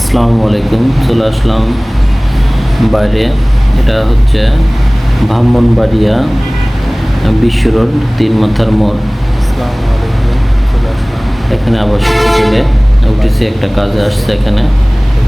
আসসালামু আলাইকুম চলে আসলাম বাইরে। এটা হচ্ছে ব্রাহ্মণবাড়িয়া বিশ্ব রোড তিন মাথার মোড়। এখানে আবাসিক হোটেলে উঠেছি একটা কাজে আসছে এখানে।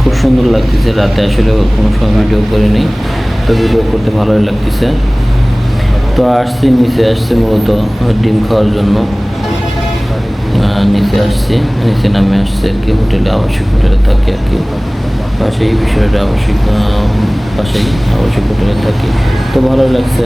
খুব সুন্দর লাগতেছে রাতে আসলে কোনো সময় ভিডিও করিনি তো ভিডিও করতে ভালোই লাগতেছে। তো আসছি নিচে আসছে মূলত ডিম খাওয়ার জন্য। নিচে আসছি নিচে নামে আসছে আর কি, হোটেলে আবাসিক হোটেলে থাকি আর কি। পাশেই বিষয়টা আবাসিক পাশেই আবাসিক হোটেলে থাকি। তো ভালো লাগছে।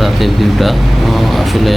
রাতের ভিউটা। আসলে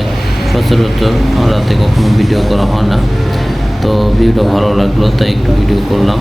সচরাচর রাতে কখনো ভিডিও করা হয় না। তো ভিউটা ভালো লাগল, তাই একটু ভিডিও করলাম।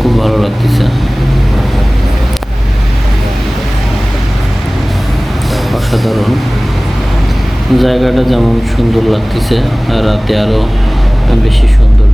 খুব ভালো লাগতেছে। জায়গাটা যেমন সুন্দর লাগতেছে, রাতে আরও বেশি সুন্দর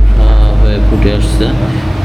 হয়ে ফুটে আসছে।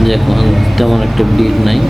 যে এখন তেমন একটা ভিড় নাই,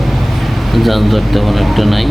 যানজট তেমন একটা নাই,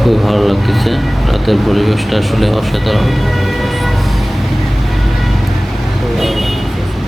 খুবই ভালো লাগতেছে। রাতের পরিবেশটা আসলে অসাধারণ।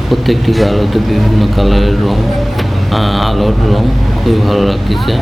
প্রত্যেকটি আলোতে বিভিন্ন কালারের রং আলোর রং খুবই ভালো লাগতেছে।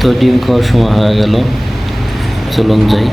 তো ডিম খাওয়ার সময় হয়ে গেল। চলুন যাই।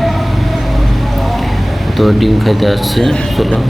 তো ডিম খাইতে আসছে, চলুন।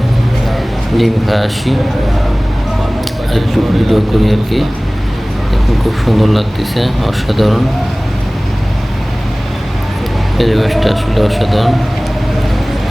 ডিম খাই আসি। একটু ভিডিও করি আর কি। দেখুন, খুব সুন্দর লাগতেছে, অসাধারণ। পরিবেশটা আসলে অসাধারণ।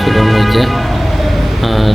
চলুন ওই যে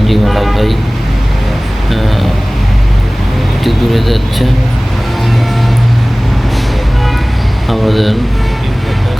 ডিমওয়ালা ভাই একটু দূরে যাচ্ছে। আমাদের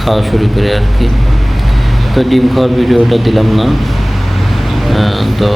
খাওয়া শুরু করে আর কি। তো ডিম খাওয়ার ভিডিওটা দিলাম না। তো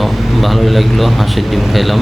ভালোই লাগল, হাঁসের ডিম খাইলাম।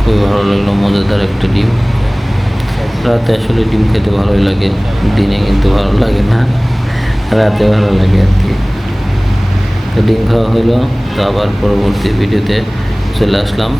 খুবই ভালো লাগল, মজাদার একটা ডিম। রাতে আসলে ডিম খেতে ভালোই লাগে, দিনে কিন্তু ভালো লাগে না, রাতে ভালো লাগে আর কি। তো ডিম খাওয়া হলো, তো আবার পরবর্তী ভিডিওতে চলে আসলাম।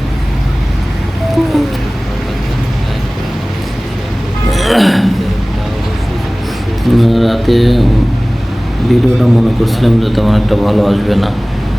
রাতে ভিডিওটা মনে করছিলাম যে তেমন একটা ভালো আসবে না।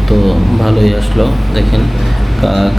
তো ভালোই আসলো, দেখেন।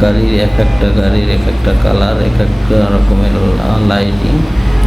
গাড়ির এক একটা গাড়ির এক একটা কালার এক একটা রকমের লাইটিং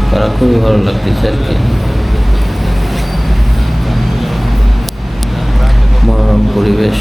করা খুবই ভালো লাগতেছে আর কি। মনোরম পরিবেশ।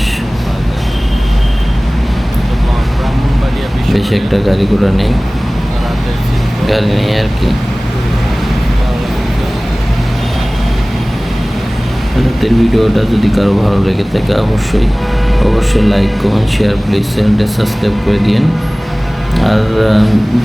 বেশি একটা গাড়ি ঘোড়া নেই। গাড়ি নেই আর কি। রাতের ভিডিওটা যদি কারও ভালো লেগে থাকে, অবশ্যই অবশ্যই লাইক কমেন্ট শেয়ার প্লিজ চ্যানেলটা সাবস্ক্রাইব করে দিন আর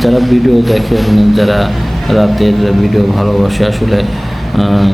যারা ভিডিও দেখেন, যারা রাতের ভিডিও ভালোবাসে, আসলে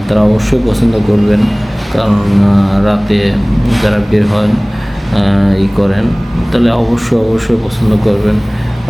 তারা অবশ্যই পছন্দ করবেন। কারণ রাতে যারা বের হন ই করেন, তাহলে অবশ্যই অবশ্যই পছন্দ করবেন।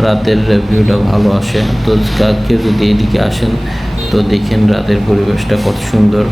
রাতের ভিউটা ভালো আসে। তো কা- কেউ যদি এদিকে আসেন, তো দেখেন রাতের পরিবেশটা কত সুন্দর।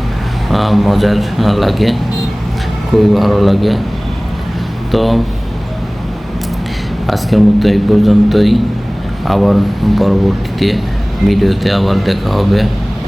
মজার লাগে, খুবই ভালো লাগে। তো আজকের মতো এই পর্যন্তই। আবার পরবর্তীতে, ভিডিওতে আবার দেখা হবে।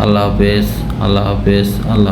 আল্লাহ হাফেজ আল্লাহ হাফেজ, আল্লাহ